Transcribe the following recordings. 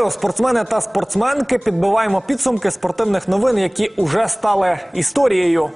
Вітаю, спортсмени та спортсменки. Підбиваємо підсумки спортивних новин, які уже стали історією.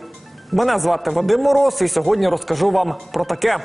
Мене звати Вадим Мороз, і сьогодні розкажу вам про таке.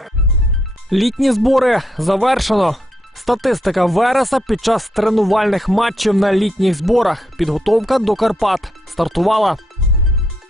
Літні збори завершено. Статистика Вереса під час тренувальних матчів на літніх зборах. Підготовка до Карпат стартувала.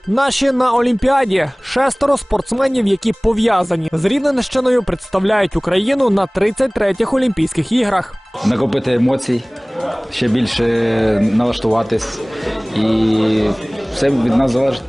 Наші на Олімпіаді шестеро спортсменів, які пов'язані з Рівненщиною, представляють Україну на 33-х Олімпійських іграх. накопити емоцій, ще більше налаштуватись. І все від нас залежить.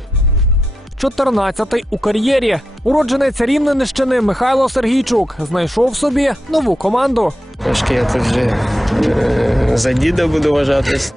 14-й у кар'єрі. Уродженець Рівненщини Михайло Сергійчук знайшов собі нову команду. Трошки я тут вже е, за діда буду вважатись.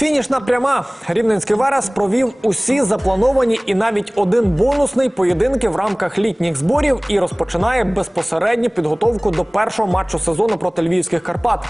Фінішна пряма. Рівненський Верес провів усі заплановані і навіть один бонусний поєдинки в рамках літніх зборів і розпочинає безпосередню підготовку до першого матчу сезону проти львівських Карпат.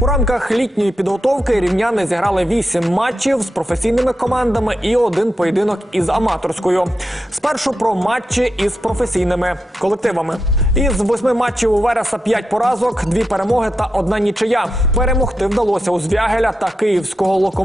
У рамках літньої підготовки рівняни зіграли вісім матчів з професійними командами і один поєдинок із аматорською. Спершу про матчі із професійними колективами. Із восьми матчів у Вереса п'ять поразок, дві перемоги та одна нічия. Перемогти вдалося у Звягеля та київського локомотива.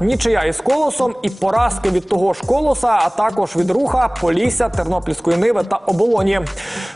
Нічия із колосом і поразки від того ж колоса, а також від руха, Полісся, Тернопільської Ниви та оболоні.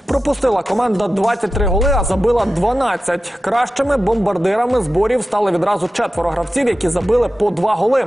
Пропустила команда 23 голи, а забила 12. Кращими бомбардирами зборів стали відразу четверо гравців, які забили по два голи.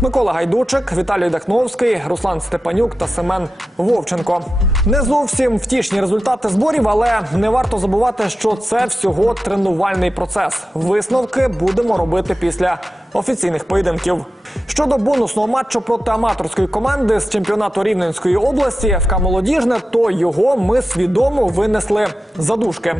Микола Гайдучик, Віталій Дахновський, Руслан Степанюк та Семен Вовченко. Не зовсім втішні результати зборів, але не варто забувати, що це всього тренувальний процес. Висновки будемо робити після офіційних поєдинків. Щодо бонусного матчу проти аматорської команди з чемпіонату Рівненської області ФК Молодіжне, то його ми свідомо винесли за дужки.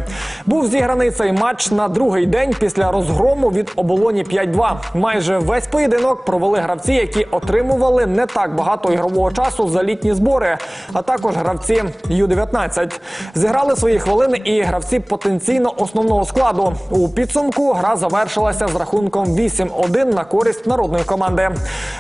Був зіграний цей матч на другий день після розгрому від оболоні 5-2. Майже весь поєдинок провели гравці, які отримували не так багато ігрового часу за літні збори, а також гравці Ю-19. Зіграли свої хвилини і гравці потенційно основного складу. У підсумку гра завершилася з рахунком 8-1 на користь народної команди.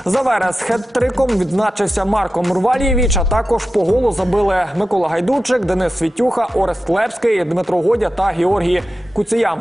За Верес хет-триком відзначився Марко Мурвалієвич, а також по голу забили Микола Гайдучик, Денис Світюха, Орест Лепський, Дмитро Годя та Георгій Куція.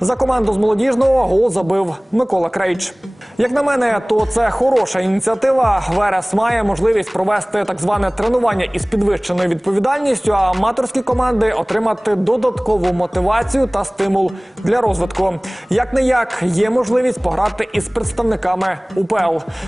За команду з молодіжного гол забив Микола Крейч. Як на мене, то це хороша ініціатива. Верес має можливість провести так зване тренування із підвищеною відповідальністю, а аматорські команди отримати додаткову мотивацію та стимул для розвитку. Як не як є можливість пограти із представниками УПЛ.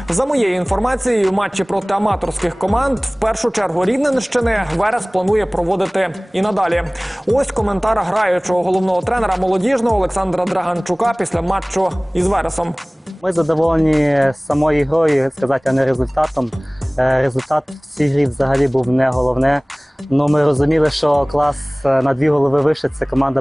За моєю інформацією, матчі проти аматорських команд в першу чергу Рівненщини Верес планує проводити і надалі. Ось коментар граючого головного тренера молодіжного Олександра Драганчука після матчу із Вересом. Ми задоволені самою грою, сказати, а не результатом. Е, Результат в цій грі взагалі був не головне. Ну, ми розуміли, що клас е, на дві голови вище це команда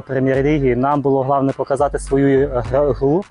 прем'єр-ліги. Нам було головне показати свою е, гру.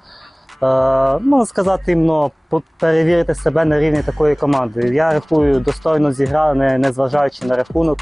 Е, Можна сказати, іменно по- перевірити себе на рівні такої команди. Я рахую, достойно зіграли, не, не зважаючи на рахунок.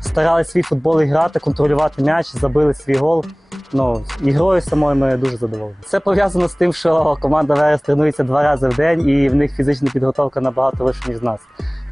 Старали свій футбол грати, контролювати м'яч, забили свій гол. Ну, ігрою самою ми дуже задоволені. Це пов'язано з тим, що команда Верес тренується два рази в день, і в них фізична підготовка набагато вища, ніж в нас.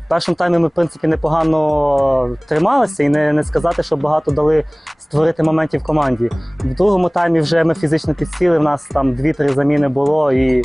Першому таймі ми, в принципі, непогано трималися і не, не сказати, що багато дали створити моментів команді. В другому таймі вже ми фізично підсіли, в нас там дві-три заміни було, і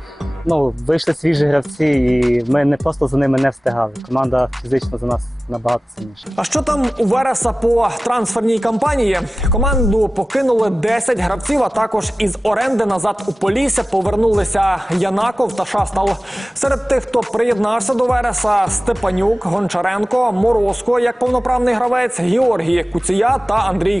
ну, вийшли свіжі гравці, і ми не просто за ними не встигали. Команда фізично за нас набагато сильніша. А що там у Вереса по трансферній кампанії? Команду покинули 10 гравців, а також із оренди назад у Полісся повернулися Янаков та Шастал. Серед тих, хто приєднався до Вереса, Степанюк, Гончаренко, Морозко як повноправний гравець, Георгій Куція та Андрій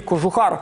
Кожухар.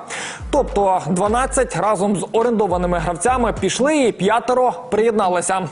Тобто 12 разом з орендованими гравцями пішли і п'ятеро приєдналися.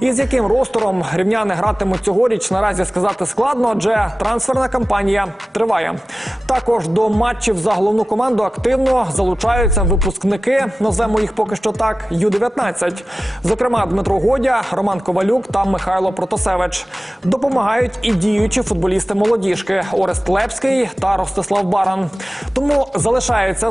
І з яким ростором рівняни гратимуть цьогоріч, наразі сказати складно, адже трансферна кампанія триває. Також до матчів за головну команду активно залучаються випускники. Назвемо їх поки що так. Ю-19. Зокрема, Дмитро Годя, Роман Ковалюк та Михайло Протасевич. Допомагають і діючі футболісти молодіжки Орест Лепський та Ростислав Баран. Тому залишається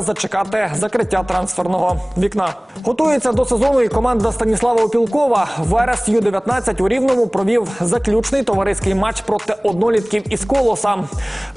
зачекати закриття трансферного вікна. Готується до сезону і команда Станіслава Опілкова. Верес Ю-19 у Рівному провів заключний товариський матч проти однолітків із Колоса.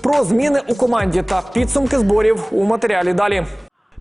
Про зміни у команді та підсумки зборів у матеріалі далі.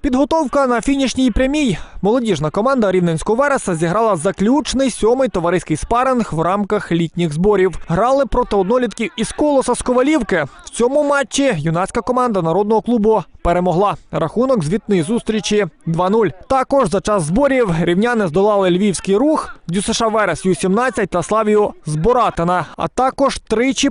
Підготовка на фінішній прямій. Молодіжна команда Рівненського Вереса зіграла заключний сьомий товариський спаринг в рамках літніх зборів. Грали проти однолітків із колоса з Ковалівки. В цьому матчі юнацька команда народного клубу перемогла. Рахунок звітної зустрічі 2-0. Також за час зборів рівняни здолали львівський рух, ДЮСШ Верес Ю-17 та Славію з Боратина. А також тричі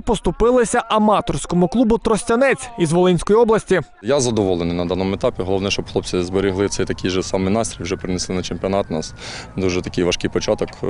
поступилися аматорському клубу Тростянець із Волинської області. Я задоволений на даному етапі. Головне, щоб хлопці зберегли цей такий же самий настрій, вже принесли на чемпіонат. У нас дуже такий важкий початок. Е,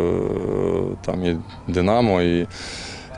Там і Динамо, і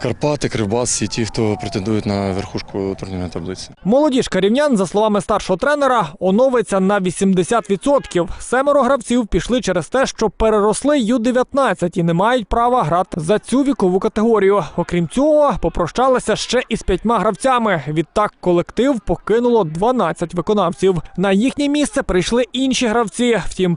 Карпати, Кривбас, і ті, хто претендують на верхушку турнірної таблиці. Молодіжка рівнян, за словами старшого тренера, оновиться на 80%. Семеро гравців пішли через те, що переросли Ю-19 і не мають права грати за цю вікову категорію. Окрім цього, попрощалися ще із п'ятьма гравцями. Відтак колектив покинуло 12 виконавців. На їхнє місце прийшли інші гравці. Втім,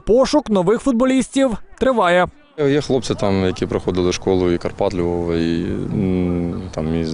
пошук нових футболістів триває. Є хлопці, там, які проходили школу і Карпат Львова, і там і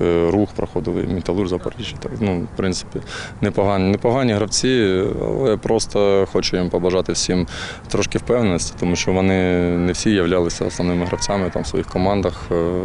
е, рух проходили, і Металург Запоріжжя. Так, ну, в принципі, непогані, непогані гравці, але просто хочу їм побажати всім трошки впевненості, тому що вони не всі являлися основними гравцями там, в своїх командах. Е,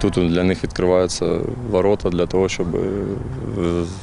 Тут для них відкриваються ворота для того, щоб е,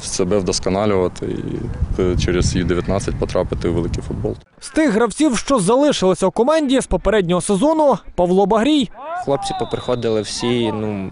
себе вдосконалювати і е, через Ю-19 потрапити у великий футбол. З тих гравців, що залишилися у команді з попереднього сезону, Павло Багрій Хлопці поприходили всі, ну,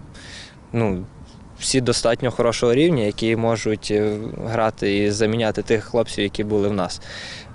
ну, всі достатньо хорошого рівня, які можуть е, грати і заміняти тих хлопців, які були в нас.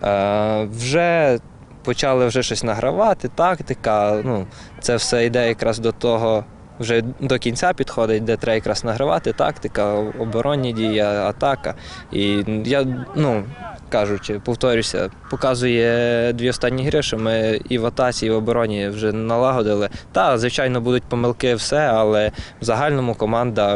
Е, вже почали вже щось награвати, тактика. Ну, це все йде якраз до того. Вже до кінця підходить, де треба якраз награвати тактика, оборонні дії, атака. І я, ну, кажучи, повторюся, показує дві останні гри, що ми і в атаці, і в обороні вже налагодили. Та, звичайно, будуть помилки, все, але в загальному команда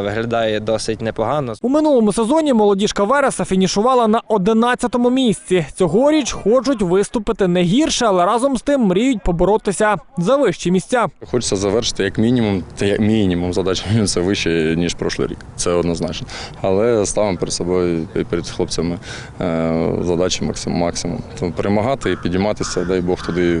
виглядає досить непогано. У минулому сезоні молодіжка Вереса фінішувала на 11-му місці. Цьогоріч хочуть виступити не гірше, але разом з тим мріють поборотися за вищі місця. Хочеться завершити як мінімум, та як мінімум задача це вище, ніж прошлий рік. Це однозначно. Але ставимо перед собою і перед хлопцями е, задачі максимум. Тому перемагати і підійматися, дай Бог туди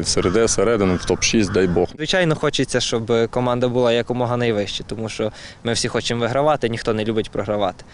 всереди, середину, в топ-6, дай Бог. Звичайно, хочеться, щоб команда була якомога найвище, тому що ми всі хочемо вигравати, ніхто не любить програвати.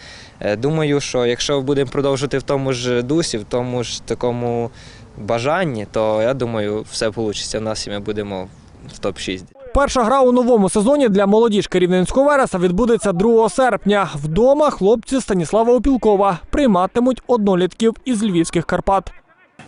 Е, Думаю, що якщо будемо продовжувати в тому ж дусі, в тому ж такому бажанні, то я думаю, все вийде в нас і ми будемо в топ-6. Перша гра у новому сезоні для молодіжки Рівненського Вереса відбудеться 2 серпня. Вдома хлопці Станіслава Опілкова прийматимуть однолітків із львівських Карпат.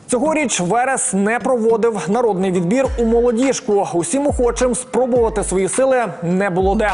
Цьогоріч Верес не проводив народний відбір у молодіжку. Усім охочим спробувати свої сили не було де.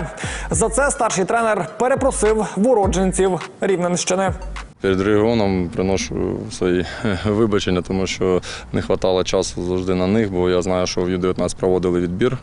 За це старший тренер перепросив в уродженців Рівненщини. Перед регіоном приношу свої вибачення, тому що не вистачало часу завжди на них, бо я знаю, що в Ю-19 проводили відбір, е,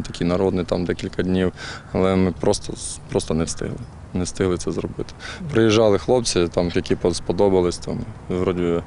такий народний, там декілька днів, але ми просто, просто не встигли. Не встигли це зробити. Приїжджали хлопці, там, які сподобались, там, вроді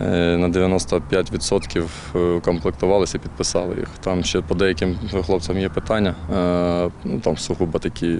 е, на 95% комплектувалися підписали їх. Там ще по деяким хлопцям є питання, е, ну, там сугубо такі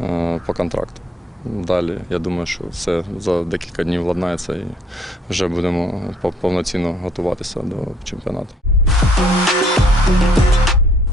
е, по контракту. Далі, я думаю, що все за декілька днів владнається і вже будемо повноцінно готуватися до чемпіонату.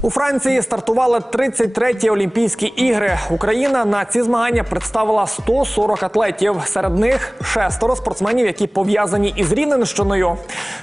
У Франції стартували 33-ті Олімпійські ігри. Україна на ці змагання представила 140 атлетів. Серед них шестеро спортсменів, які пов'язані із Рівненщиною.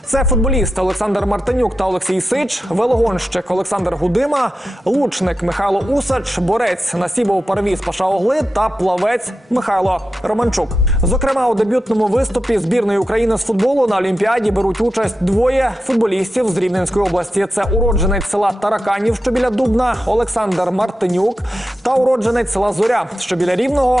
Це футболісти Олександр Мартинюк та Олексій Сич, велогонщик Олександр Гудима, лучник Михайло Усач, борець Насібов Парвіз Пашаогли та плавець Михайло Романчук. Зокрема, у дебютному виступі збірної України з футболу на Олімпіаді беруть участь двоє футболістів з Рівненської області. Це уродженець села Тараканів, що біля Дубна, Олександр Мартинюк, та уродженець села Зоря, що біля Рівного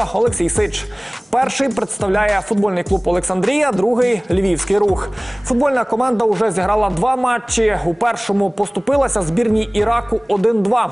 Олексій Сич. Перший представляє футбольний клуб Олександрія, другий Львівський рух. Футбольна команда вже зіграла два матчі. У першому поступилася збірній Іраку 1-2,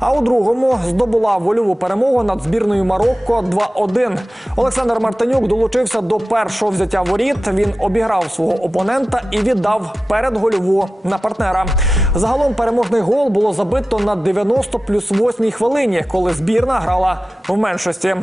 а у другому здобула вольову перемогу над збірною Марокко 2-1. Олександр Мартинюк долучився до першого взяття воріт. Він обіграв свого опонента і віддав передгольову на партнера. Загалом переможний гол було забито на 90 плюс 8 хвилині, коли збірна грала в меншості.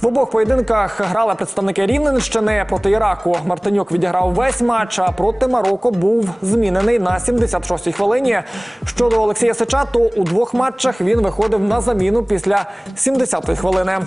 В обох поєдинках грали представники Рівненщини проти Іраку. Мартинюк відіграв весь матч, а проти Марокко був змінений на 76-й хвилині. Щодо Олексія Сича, то у двох матчах він виходив на заміну після 70-ї хвилини.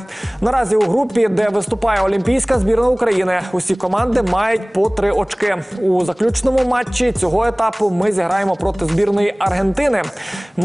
Наразі у групі, де виступає Олімпійська збірна України, усі команди мають по три очки. У заключному матчі цього етапу ми зіграємо проти збірної Аргентини.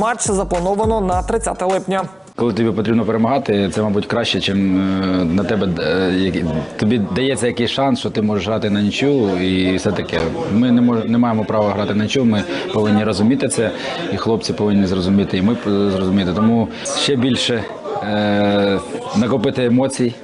Матч заплановано на 30 липня. Коли тобі потрібно перемагати, це, мабуть, краще, чим е, на тебе е, тобі дається якийсь шанс, що ти можеш грати на нічу, і все таке. Ми не мож, не маємо права грати на нічу. Ми повинні розуміти це, і хлопці повинні зрозуміти, і ми зрозуміти. Тому ще більше е, накопити емоцій,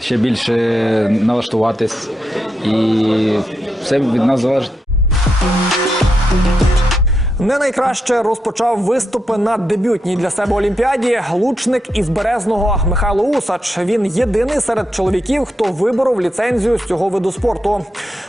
ще більше налаштуватись, і все від нас залежить. Не найкраще розпочав виступи на дебютній для себе олімпіаді лучник із березного Михайло Усач. Він єдиний серед чоловіків, хто виборов ліцензію з цього виду спорту.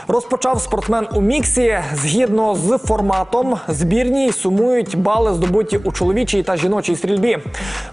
Розпочав спортсмен у міксі. Згідно з форматом, збірні сумують бали, здобуті у чоловічій та жіночій стрільбі.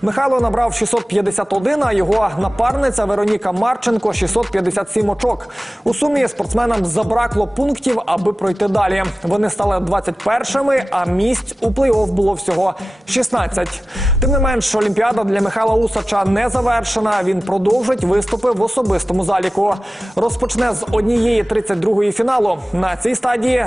Михайло набрав 651, а його напарниця Вероніка Марченко 657 очок. У сумі спортсменам забракло пунктів, аби пройти далі. Вони стали 21-ми, а місць у плей-офф було всього 16. Тим не менш, Олімпіада для Михайла Усача не завершена. Він продовжить виступи в особистому заліку. Розпочне з однієї 32-ї фіналу. На цій стадії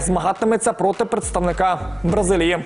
змагатиметься проти представника Бразилії.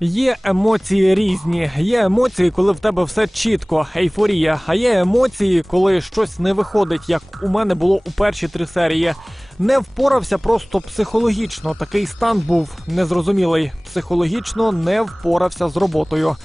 Є емоції різні. Є емоції, коли в тебе все чітко, ейфорія. А є емоції, коли щось не виходить, як у мене було у перші три серії. Не впорався просто психологічно. Такий стан був незрозумілий. Психологічно не впорався з роботою.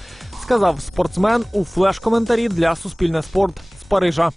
Сказав спортсмен у флеш-коментарі для Суспільне спорт з Парижа.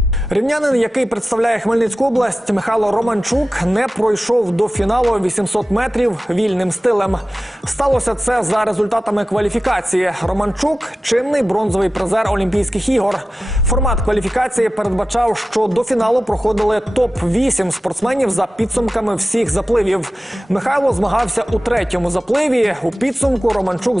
Рівнянин, який представляє Хмельницьку область, Михайло Романчук не пройшов до фіналу 800 метрів вільним стилем. Сталося це за результатами кваліфікації. Романчук чинний бронзовий призер Олімпійських ігор. Формат кваліфікації передбачав, що до фіналу проходили топ 8 спортсменів за підсумками всіх запливів. Михайло змагався у третьому запливі. У підсумку Романчук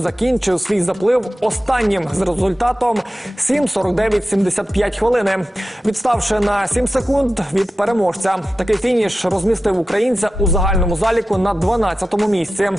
закінчив свій заплив останнім з результатом 7.49.75 хвилини. Відставши на 7 секунд від переможця. Такий фініш розмістив українця у загальному заліку на 12-му місці.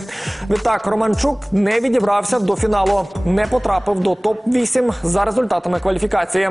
Відтак Романчук не відібрався до фіналу, не потрапив до топ 8 за результатами кваліфікації.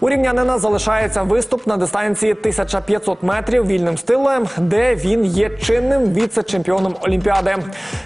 У рівнянина залишається виступ на дистанції 1500 метрів вільним стилем, де він є чинним віце-чемпіоном Олімпіади.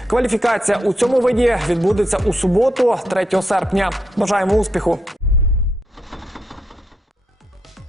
Кваліфікація у цьому виді відбудеться у суботу, 3 серпня. Бажаємо успіху.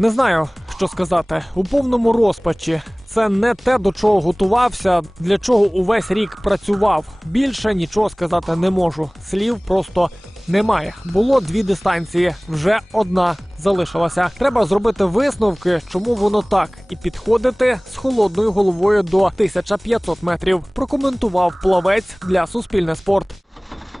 Не знаю, що сказати. У повному розпачі. Це не те, до чого готувався, для чого увесь рік працював. Більше нічого сказати не можу. Слів просто немає. Було дві дистанції, вже одна залишилася. Треба зробити висновки, чому воно так, і підходити з холодною головою до 1500 метрів. Прокоментував плавець для Суспільне спорт.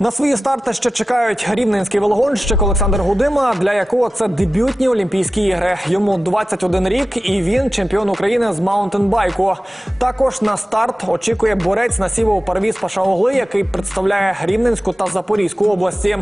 На свої старти ще чекають рівненський велогонщик Олександр Гудима, для якого це дебютні Олімпійські ігри. Йому 21 рік, і він чемпіон України з маунтенбайку. Також на старт очікує борець на сіву Парвіз Пашаогли, який представляє Рівненську та Запорізьку області.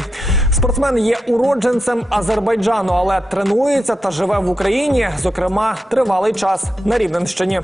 Спортсмен є уродженцем Азербайджану, але тренується та живе в Україні, зокрема, тривалий час на Рівненщині.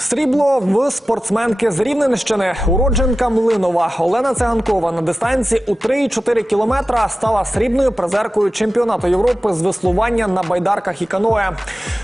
Срібло в спортсменки з Рівненщини. Уродженка Млинова Олена Циганкова на дистанції у 3,4 кілометра стала срібною призеркою чемпіонату Європи з веслування на байдарках і каное.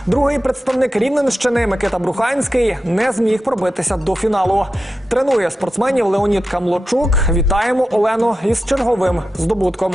Другий представник Рівненщини Микита Бруханський не зміг пробитися до фіналу. Тренує спортсменів Леонід Камлочук. Вітаємо Олену із черговим здобутком.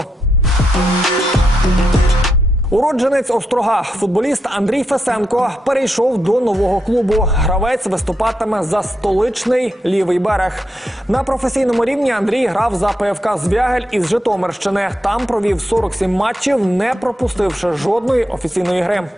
Уродженець Острога, футболіст Андрій Фесенко, перейшов до нового клубу. Гравець виступатиме за столичний лівий берег. На професійному рівні Андрій грав за ПФК Звягель із Житомирщини. Там провів 47 матчів, не пропустивши жодної офіційної гри.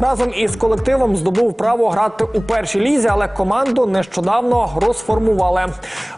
Разом із колективом здобув право грати у першій лізі, але команду нещодавно розформували.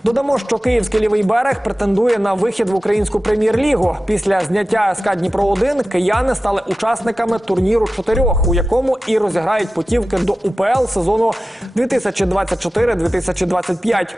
Додамо, що київський лівий берег претендує на вихід в українську прем'єр-лігу. Після зняття СК Дніпро 1 кияни стали учасниками учасниками турніру чотирьох, у якому і розіграють путівки до УПЛ сезону 2024-2025.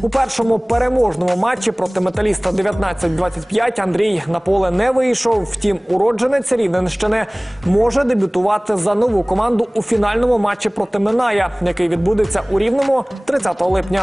У першому переможному матчі проти металіста 19-25 Андрій на поле не вийшов. Втім, уродженець Рівненщини може дебютувати за нову команду у фінальному матчі проти Миная, який відбудеться у Рівному 30 липня.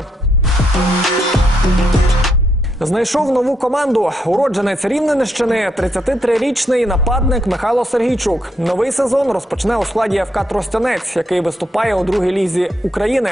Знайшов нову команду. Уродженець Рівненщини, 33-річний нападник Михайло Сергійчук. Новий сезон розпочне у складі ФК Тростянець, який виступає у другій лізі України.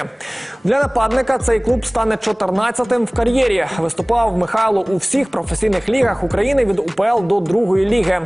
Для нападника цей клуб стане 14-тим в кар'єрі. Виступав Михайло у всіх професійних лігах України від УПЛ до другої ліги.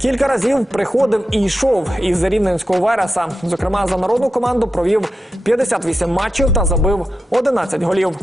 Кілька разів приходив і йшов із рівненського Вереса. Зокрема, за народну команду провів 58 матчів та забив 11 голів.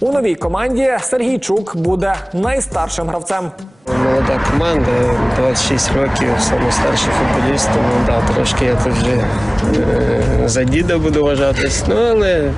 У новій команді Сергійчук буде найстаршим гравцем. Молода команда, 26 років, самий старший футболіст, тому да, трошки я тут вже е, за діда буду вважатись. Ну, але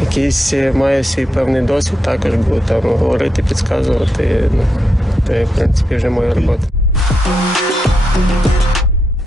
якийсь е, маю свій певний досвід, також буду там говорити, підказувати. Ну, це, в принципі, вже моя робота.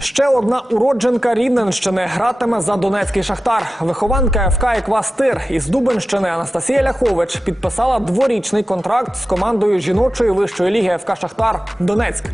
Ще одна уродженка Рівненщини гратиме за Донецький шахтар. Вихованка ФК Еквастир із Дубенщини Анастасія Ляхович підписала дворічний контракт з командою жіночої вищої ліги ФК Шахтар Донецьк.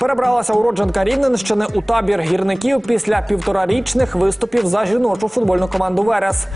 Перебралася уродженка Рівненщини у табір гірників після півторарічних виступів за жіночу футбольну команду Верес.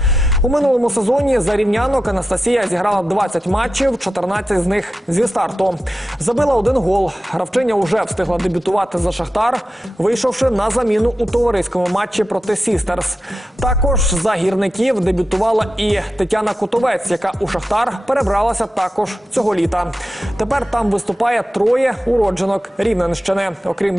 У минулому сезоні за рівнянок Анастасія зіграла 20 матчів, 14 з них зі старту. Забила один гол. Гравчиня уже встигла дебютувати за Шахтар, вийшовши на заміну у товариському матчі проти Сістерс. Також за гірників дебютувала і Тетяна Кутовець, яка у Шахтар перебралася також цього літа. Тепер там виступає троє уродженок Рівненщини. Окрім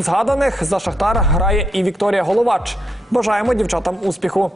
згаданих, за Шахтар грає і Вікторія Головач. Бажаємо дівчатам успіху.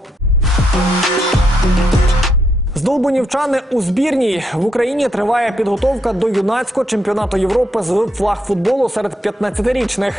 Здолбунівчани у збірній в Україні триває підготовка до юнацького чемпіонату Європи з флагфутболу серед 15-річних.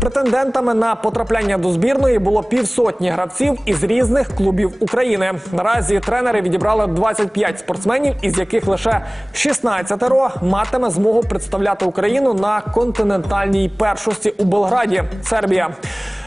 Претендентами на потрапляння до збірної було півсотні гравців із різних клубів України. Наразі тренери відібрали 25 спортсменів, із яких лише 16 матиме змогу представляти Україну на континентальній першості у Белграді, Сербія.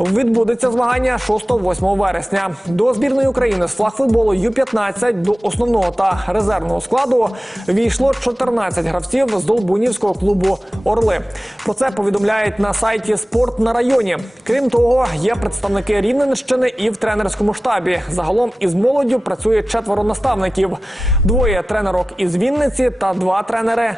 Відбудеться змагання 6-8 вересня. До збірної України з флагфутболу Ю-15 до основного та резервного складу війшло 14 гравців з Долбунівського клубу Орли. Про це повідомляють на сайті Спорт на районі. Крім того, є представники Рівненщини і в тренерському штабі. Загалом із молоддю працює четверо наставників: двоє тренерок із Вінниці та два тренери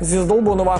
зі Здолбунова.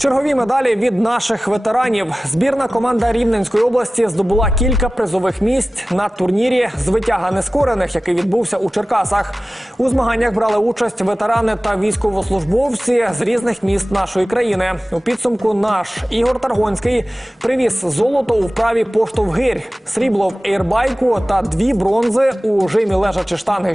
Чергові медалі від наших ветеранів. Збірна команда Рівненської області здобула кілька призових місць на турнірі з витяга нескорених, який відбувся у Черкасах. У змаганнях брали участь ветерани та військовослужбовці з різних міст нашої країни. У підсумку наш Ігор Таргонський привіз золото у вправі поштовхгирь, срібло в ейрбайку та дві бронзи у жимі лежачі штанги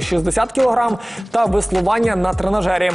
60 кг та веслування на тренажері.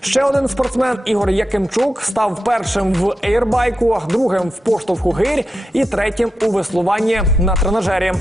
Ще один спортсмен Ігор Якимчук став першим в ейрбайку, другим в поштовху гирь і третім у веслуванні на тренажері.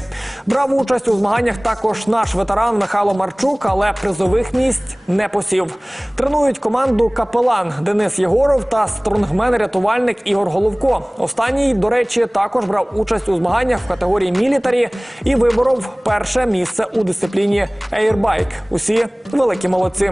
Брав участь у змаганнях також наш ветеран Михайло Марчук, але призових місць не посів. Тренують команду капелан Денис Єгоров та стронгмен-рятувальник Ігор Головко. Останній, до речі, також брав участь у змаганнях в категорії мілітарі і виборов перше місце у дисципліні ейрбайк. Усі великі молодці.